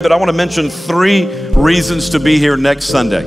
but I want to mention three reasons to be here next Sunday.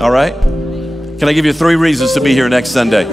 All right? Can I give you three reasons to be here next Sunday?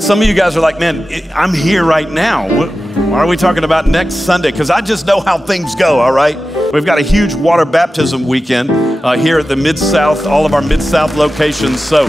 Some of you guys are like, man, I'm here right now. Why are we talking about next Sunday? Because I just know how things go, all right? We've got a huge water baptism weekend uh, here at the Mid South, all of our Mid South locations. So,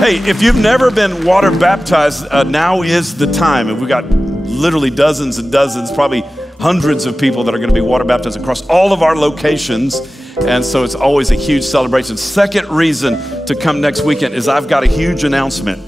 hey, if you've never been water baptized, uh, now is the time. And we've got literally dozens and dozens, probably hundreds of people that are going to be water baptized across all of our locations. And so it's always a huge celebration. Second reason to come next weekend is I've got a huge announcement.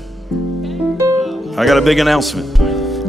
I got a big announcement.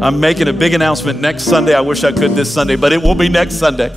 I'm making a big announcement next Sunday. I wish I could this Sunday, but it will be next Sunday.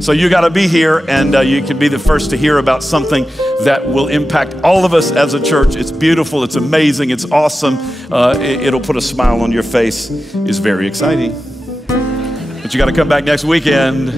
So you got to be here and uh, you can be the first to hear about something that will impact all of us as a church. It's beautiful, it's amazing, it's awesome. Uh, it, it'll put a smile on your face. It's very exciting. But you got to come back next weekend.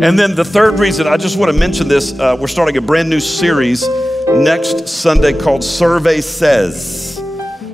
And then the third reason, I just want to mention this uh, we're starting a brand new series next Sunday called Survey Says.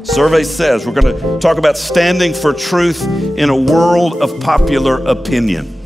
Survey Says. We're going to talk about standing for truth in a world of popular opinion.